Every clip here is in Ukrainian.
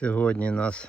Сьогодні у нас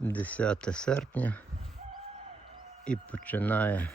10 серпня і починає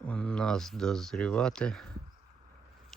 у нас дозрівати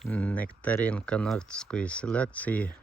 нектарин канадської селекції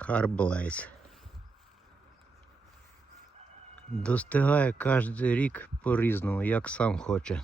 Harblaize. Достигає кожен рік по-різному, як сам хоче.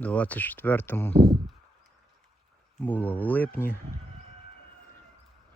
24-му було в липні,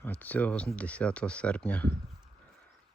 а цього 10 серпня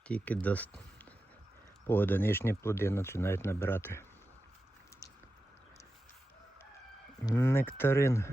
тільки до поодиничні плоди починають набирати. Нектарин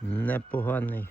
непоганий.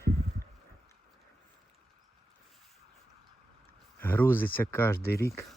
Грузиться кожен рік.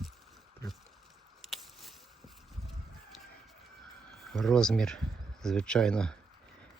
Розмір, звичайно,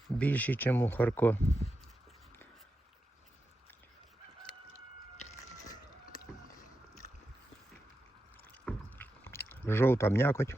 більший, ніж у Харко. Жовта м'якоть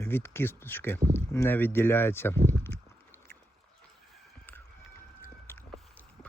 від кісточки не відділяється.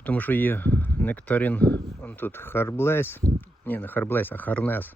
Тому що є нектарин, он тут харблейс, ні, не харблейс, а харнес.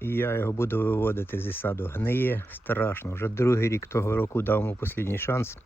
І я його буду виводити зі саду. Гниє страшно. Вже другий рік того року дав йому останній шанс.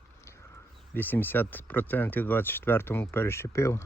80% в 24-му перещепив.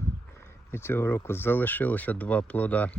І цього року залишилося два плода.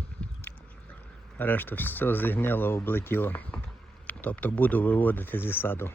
Решту все зігняло, облетіло. Тобто буду виводити зі саду.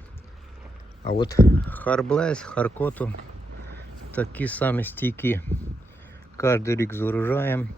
А от харблес, харкоту такі самі стійкі. Кожен рік з урожаєм.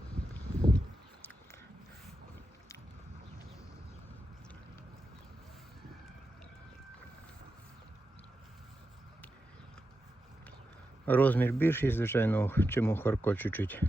Розмір більший, звичайно, чим у Харко чуть-чуть.